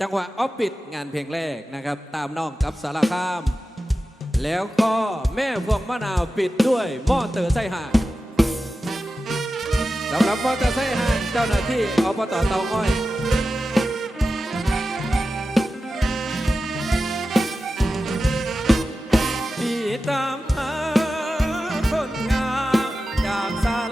จังหวะออฟปิดงานเพลงแรกนะครับ ตามน้องกับสารคาม แล้วก็แม่พวงมะนาวปิดด้วยมอเตอร์ไซห่างสำหรับมอเตอร์ไซห่างเจ้าหน้าที่อบตเตาอ้อย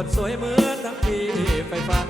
คนสวยเหมือนทั้งที่ไฟฟัน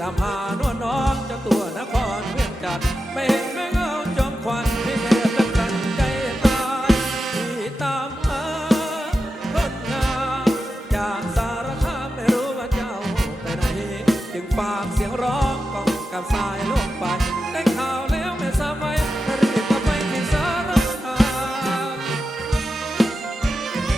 ตามหาหนวลน้องเจ้าตัวนครเพื่อนจัดไม่เห็นแม้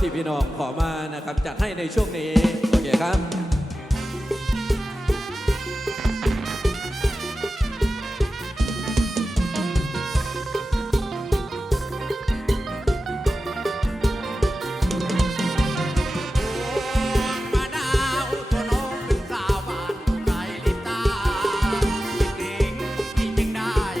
ที่พี่น้องขอมานะครับจัดให้ในช่วงนี้ โอเคครับ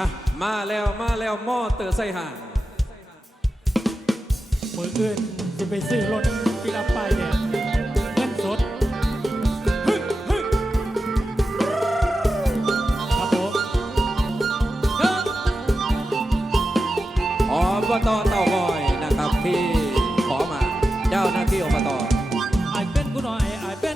ะมาแล้วมาแล้วหม้อเตอใส่ห่างมืออื่นจะไปซื้อรถปิกอัพไปเนี่ย